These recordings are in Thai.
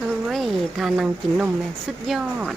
เอ้ย ทานังกินนมแม่สุดยอด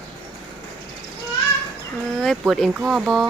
เอ้ย ปวดเอ็นข้อบอ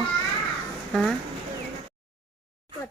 ฮะ กด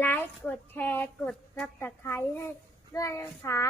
ไลค์ กดแชร์ กดซับสไครต์ให้ด้วยนะคะ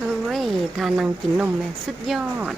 เอ้ย ทานังกินนมแม่สุดยอด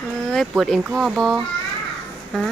เอ้ย ปวดเอ็นข้อบอฮะ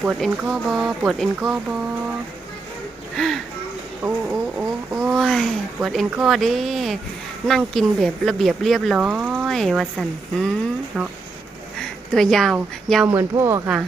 ปวดเอ็นข้อบอปวดเอ็นข้อบอโอ้โอ้โอ้โอ้ย ปวดเอ็นข้อเด้ นั่งกินแบบระเบียบเรียบร้อยว่าสันหืมเนาะตัวยาวยาวเหมือนพ่อค่ะ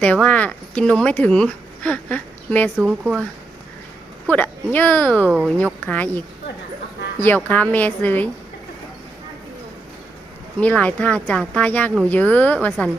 แต่ว่ากินนมไม่ถึง แม่สูงกว่าพูดอะเย้อยกขาอีกเหยียวขาแม่เสยมีหลายท่าจ้ะท่ายากหนูเยอะว่าสัน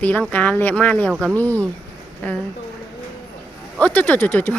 ตีลังกาเละมาแล้วก็มีเออโอ้จุจุจุจุจุ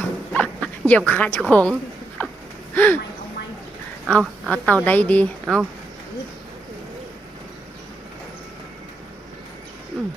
เหยียบขาเจ้าของ เอาเอาเต่าใดดีเอา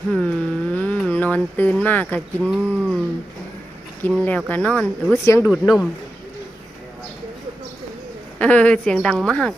อือนอนตื่นมากก็กิน กินแล้วก็นอนอู้เสียงดูดนมเออเสียงดังมาก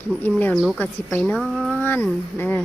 กินอิ่มแล้วหนูก็สิไปนอนเออ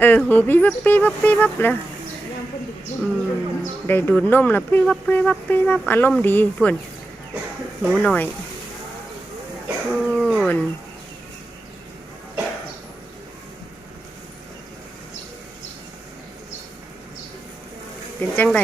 เออหูพี่วับพี่วับพี่วับเลยอืมได้ดูดนมแล้วพี่วับพี่วับพี่วับอารมณ์ดีพุ่นหูหน่อยพุ่นเป็นจังได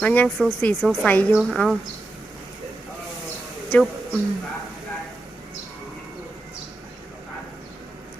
มันยังสงสีสงสัยอยู่เอาจุ๊บ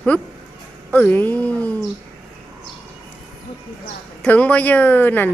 ฮึบ เอ้ยถึงบ่เยอะนั่น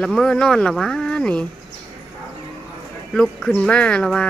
ละเมอนอนละวะนี่ ลุกขึ้นมาละว่า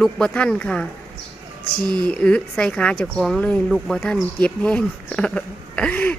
ลุกบ่ท่านค่ะ ฉี่อึใส่ขาเจ้าของเลย ลุกบ่ท่านเจ็บแห้ง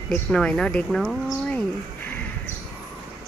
เด็กหน่อยเนาะเด็กน้อย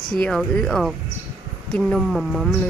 ฉี่ออกอึออก กินนมหม่อมๆเล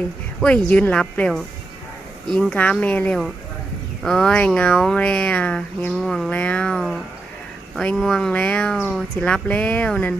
ยเว้ยยืนหลับแล้วอิงขาแม่แล้วโอ้ยเงาแล้วยังง่วงแล้วโอ้ยง่วงแล้วสิรับแล้วนั่น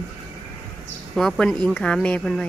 หัวเพิ่นอิงขาแม่เพิ่นไว้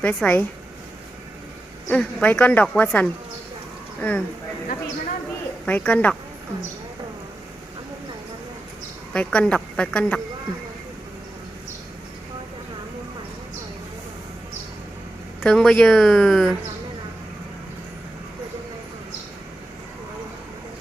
ไปใส่ไปก้อนดอกว่าสันไปก้อนดอก ไปก้อนดอก ไปก้อนดอกถึงบ่เยอ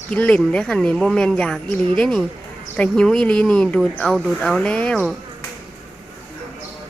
กินเหล่นได้ค่ะนี่โมเมนอยากอีลีได้นี่ แต่หิวอีลีนี่ดูดเอาดูดเอาแล้ว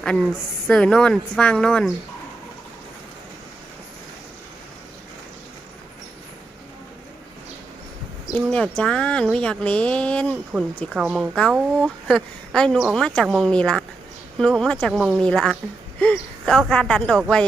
อันเสือนอนฟางนอนอิ่มแล้วจ้าหนูอยากเล่นผุ่นสิเขามองเก้าเอ้ยหนูออกมาจากมองนี้ละหนูออกมาจากมองนี้ละก็เอาขาดันออกไว้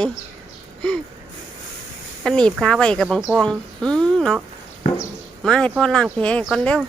ก็หนีบขาไว้กับบางพวงอืมเนาะ มาให้พ่อล้างแผลก่อนเร็ว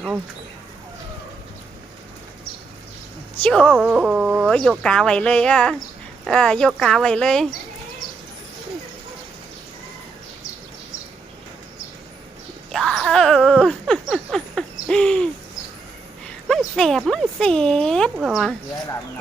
เอาโชยกขาไว้เลยอะเออยกขาไว้เลยมันเสบมันเสบกว่า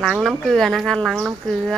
ล้างน้ำเกลือนะคะล้างน้ำเกลือ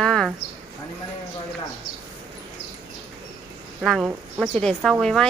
ล้างมันสิได้เศร้าไว้ไว้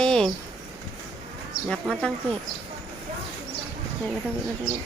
ยับมาตั้งพี่ยับมาตั้งพี่มาตั้งพี่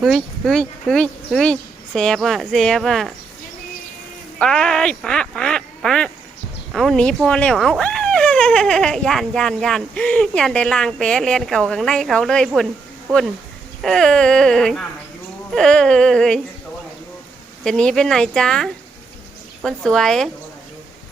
เฮ้ยเฮ้ยเฮ้ยเฮ้ยเสบอะเสบอะไอ้ป้าป้าป้าเอาหนีพอแล้วเอาอ้ายานยานยานยานได้ลางแผลเลียนเก่าข้างในเขาเลยพุ่นพุ่นเอ้ยเอ้ยจะหนีไปไหนจ๊ะคนสวย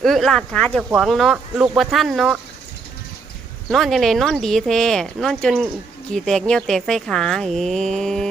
อึลาดขาจะขวางเนาะลูกบ่ท่านเนาะนอนยังไงนอนดีแท้นอนจนขี่แตกเงี้ยวแตกใส่ขาเอ้ย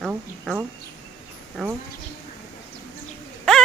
เอาเอาเอาเอ้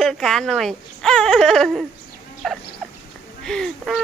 อขาหน่อยเอ้ออ่า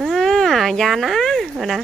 อ่าย่านะนะ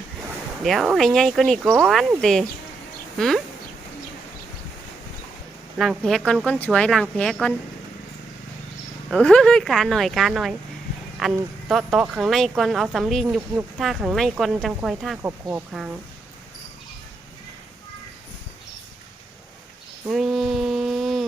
เดี๋ยวให้ใหญ่กว่านี้ก่อนติหืมล้างแผลก่อนก้นช่วยล้างแผลก่อน เอ้ยขาหน่อยขาหน่อย อันเตาะเตาะข้างในก่อนเอาสำลียุกยุกท่าข้างในก่อนจังคอยท่าขอบขอบข้างนี่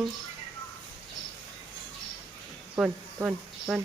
ปนปนปน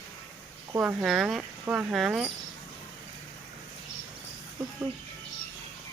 ขัวหาแล้วขัวหาแล้ว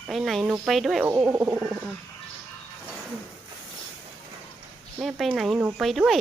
ไปไหนหนูไปด้วย โอ้แม่ไปไหนหนูไปด้วย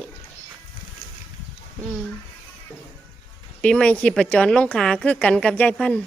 ปีใหม่ขี่ประจรลงขาคือกันกับยายพันธุ์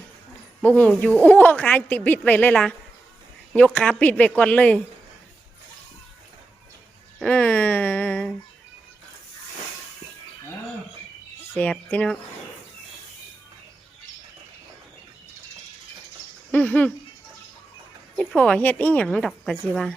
บ่หูอยู่อ้ขาติดปิดไว้เลยล่ะ ยกขาปิดไว้ก่อนเลยเออแสบที่เนาะอื้อหือนี่พ่อเฮ็ดอีหยังดอกกันสิว่า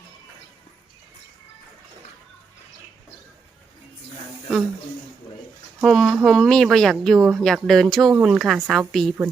มหมมีบ่อยากอยู่ อยากเดินโชว์หุ่นค่ะ สาวปีพุ่น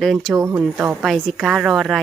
เดินโชว์หุ่นต่อไปสิคะรออะไร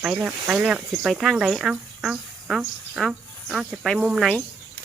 ไปแล้วไปแล้วสิไปทางใดเอาเอาเอาเอาเอาจะไปมุมไหน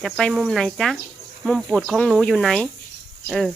จะไปมุมไหนจ๊ะ มุมปูดของหนูอยู่ไหน เออ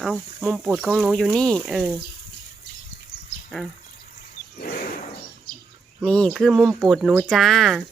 เอามุมปูดของหนูอยู่นี่ เออเอานี่คือมุมปูดหนูจ้า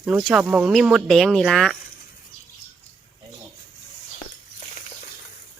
หนูชอบมองมีมดแดงนี่ละ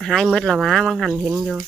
หายหมดแล้ววะบางหันเห็นอยู่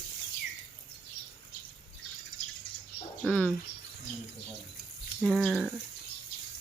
อืมอ่า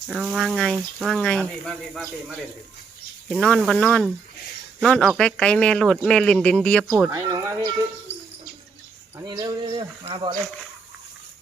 เอาว่าไง ว่าไงมาพี่มาพี่มาพี่มาเล่นสิสินอนบนนอน นอนออกไกลๆแม่โหลดแม่เล่นเด่นเดียโพดไอ้หนูมาพี่พี่อันนี้เร็วเร็วเร็วมาบอกเลย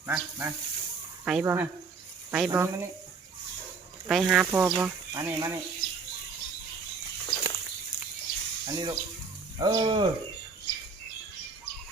มามาไปบ่มาไปบ่มานี่ไปหาพ่อบ่มานี่มานี่อันนี้ลูก เออ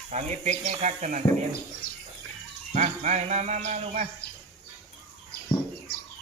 ทางนี้เป๊กนี่คักขนาดกันเองมา มานี่มามามาลูกมา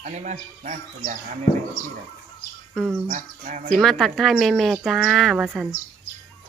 อันนี้มา มาคุณอยากหาแม่แม่ที่ไหนอืมมามาสิมาตักทายแม่แม่ๆจ้าว่าสัน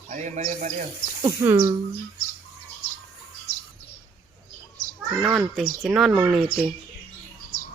มาเร็วมาเร็วมาเร็วอื้อหือสินอนติสินอนหมองนี่ติ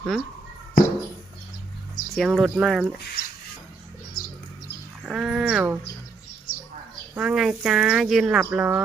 หึเสียงรถมา อ้าว ว่าไงจ้า ยืนหลับเหรอ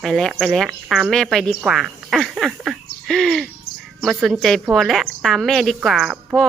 ไปแล้วไปแล้ว ตามแม่ไปดีกว่า มาสนใจพอแล้ว ตามแม่ดีกว่า พ่อ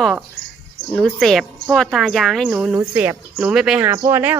หนูเสพพ่อทายาให้หนูหนูเสพหนูไม่ไปหาพ่อแล้ว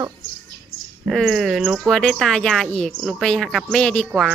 เออ หนูกลัวได้ตายาอีก หนูไปหากับแม่ดีกว่า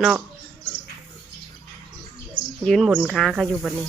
เนาะยืนหมุนขาเขาอยู่บนนี้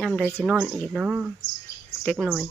ย่ำได้สินอนอีกเนาะเด็กหน่อย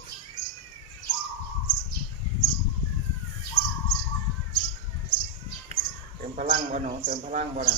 เติมพลังบ่หนูเติมพลังบ่นะ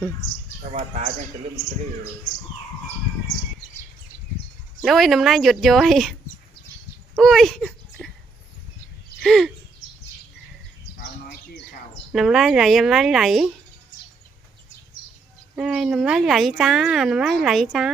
อืมแต่ว่าตาจังจะลืมสะดือโอ้ยน้ำลายหยดย้อยอุ้ยสาวน้อยขี้เศร้าน้ำลายไหลน้ำลายไหล เอ้ยน้ำลายไหลจ้า น้ำลายไหลจ้า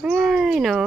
เฮ้ยหนู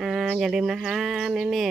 อ่าอย่าลืมนะคะแม่แม่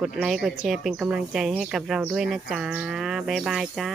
กดไลค์กดแชร์เป็นกำลังใจให้กับเราด้วยนะจ๊ะบายบายจ้า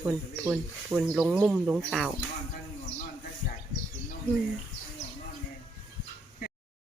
พุ่นพุ่นพุ่นหลงมุมหลงเสา